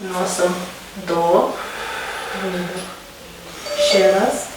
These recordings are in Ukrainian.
Носом вдох, видох. Ще раз.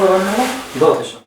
Головне.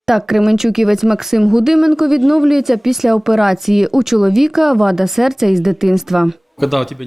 Так, Кременчуківець Максим Гудименко відновлюється після операції. У чоловіка вада серця із дитинства.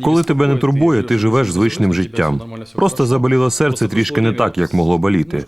Коли тебе не турбує, ти живеш звичним життям. Просто заболіло серце трішки не так, як могло боліти.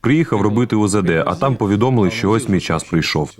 Приїхав робити УЗД, а там повідомили, що ось мій час прийшов.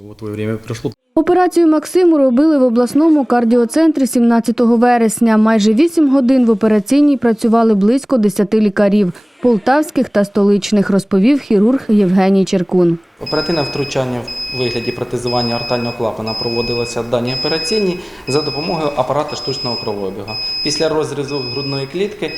Операцію Максиму робили в обласному кардіоцентрі 17 вересня. Майже 8 годин в операційній працювали близько 10 лікарів полтавських та столичних, розповів хірург Євгеній Черкун. Оперативне втручання в вигляді протезування артального клапана проводилося в даній операційній за допомогою апарата штучного кровообігу. Після розрізу грудної клітки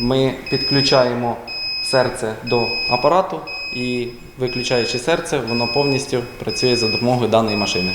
ми підключаємо серце до апарату і, виключаючи серце, воно повністю працює за допомогою даної машини.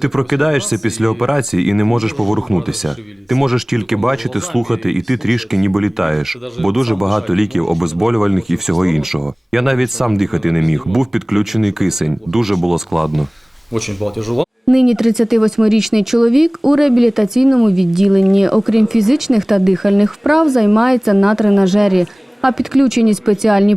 Ти прокидаєшся після операції і не можеш поворухнутися. Ти можеш тільки бачити, слухати, і ти трішки ніби літаєш, бо дуже багато ліків, обезболювальних і всього іншого. Я навіть сам дихати не міг. Був підключений кисень. Дуже було складно. Очень было тяжело. Нині 38-річний чоловік у реабілітаційному відділенні. Окрім фізичних та дихальних вправ, займається на тренажері, а підключені спеціальні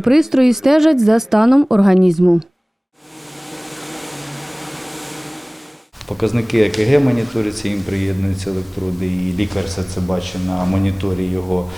пристрої стежать за станом організму. Показники ЕКГ моніторяться, їм приєднуються електроди, і лікар все це бачить на моніторі його,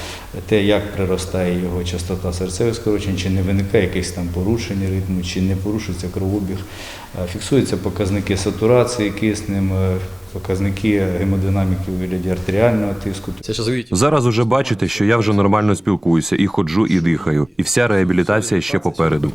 те, як приростає його частота серцевих скорочень, чи не виникає якесь там порушення ритму, чи не порушується кровообіг. Е, Фіксуються показники сатурації киснем, е, показники гемодинаміки у вигляді артеріального тиску. Зараз уже бачите, що я вже нормально спілкуюся і ходжу, і дихаю. І вся реабілітація ще попереду.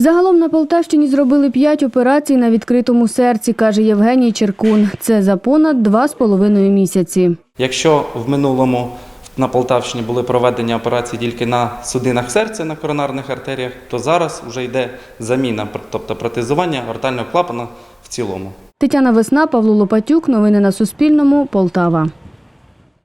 Загалом на Полтавщині зробили 5 операцій на відкритому серці, каже Євгеній Черкун. Це за понад два з половиною місяці. Якщо в минулому на Полтавщині були проведені операції тільки на судинах серця, на коронарних артеріях, то зараз вже йде заміна, тобто протезування артального клапана в цілому. Тетяна Весна, Павло Лопатюк. Новини на Суспільному. Полтава.